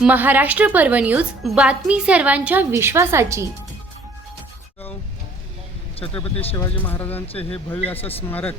महाराष्ट्र पर्व न्यूज बातमी सर्वांच्या विश्वासाची. छत्रपती शिवाजी महाराजांचे हे भव्य असं स्मारक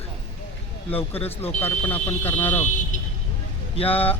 लवकरच लोकार्पण आपण करणार आहोत. या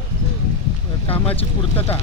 कामाची पूर्तता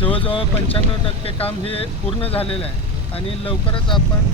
जवळजवळ पंच्याण्णव टक्के काम हे पूर्ण झालेलं आहे आणि लवकरच आपण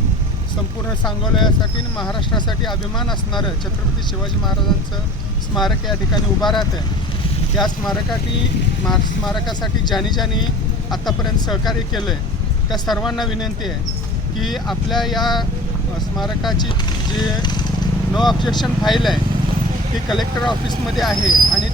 संपूर्ण सांगोल्यासाठी आणि महाराष्ट्रासाठी अभिमान असणारं छत्रपती शिवाजी महाराजांचं स्मारक या ठिकाणी उभा राहतं आहे त्या स्मारकासाठी मा स्मारकासाठी ज्यांनी ज्यांनी आत्तापर्यंत सहकार्य केलं आहे त्या सर्वांना विनंती आहे की आपल्या या स्मारकाची जे नो ऑब्जेक्शन फाईल आहे ती कलेक्टर ऑफिसमध्ये आहे आणि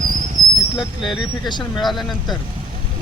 तिथलं क्लॅरिफिकेशन मिळाल्यानंतर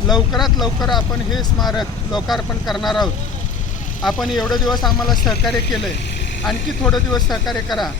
लवकरात लवकर आपण हे स्मारक लोकार्पण करणार आहोत. आपण एवढं दिवस आम्हाला सहकार्य केलं आहे आणखी थोडं दिवस सहकार्य करा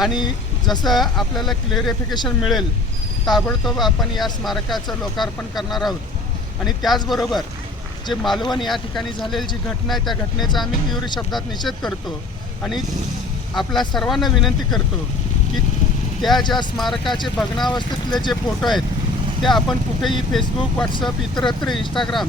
आणि जसं आपल्याला क्लेरिफिकेशन मिळेल ताबडतोब आपण या स्मारकाचं लोकार्पण करणार आहोत. आणि त्याचबरोबर जे मालवण या ठिकाणी झालेली जी घटना आहे त्या घटनेचा आम्ही तीव्र शब्दात निषेध करतो आणि आपल्या सर्वांना विनंती करतो की त्या ज्या स्मारकाचे भग्नावस्थेतले जे फोटो आहेत ते आपण कुठेही फेसबुक व्हॉट्सअप इतरत्र इंस्टाग्राम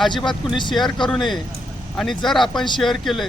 अजिबात कुणी शेअर करू नये. आणि जर आपण शेअर केले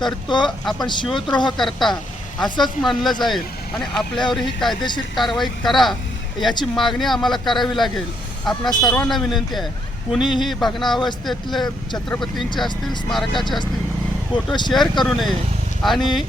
तर तो आपण शिवद्रोह करता असंच मानलं जाईल. आणि आपल्यावरही कायदेशीर कारवाई करा. याची मागणी आम्हाला करावी लागेल. आपणा सर्वांना विनंती आहे कुणीही भग्नावस्थेतले छत्रपतींचे असतील स्मारकाचे असतील फोटो शेअर करू नये. आणि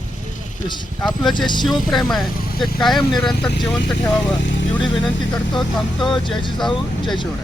आपलं जे शिवप्रेम आहे ते कायम निरंतर जिवंत ठेवावं. एवढी विनंती करतो थांबतो. जय जिजाऊ जय शिवराय.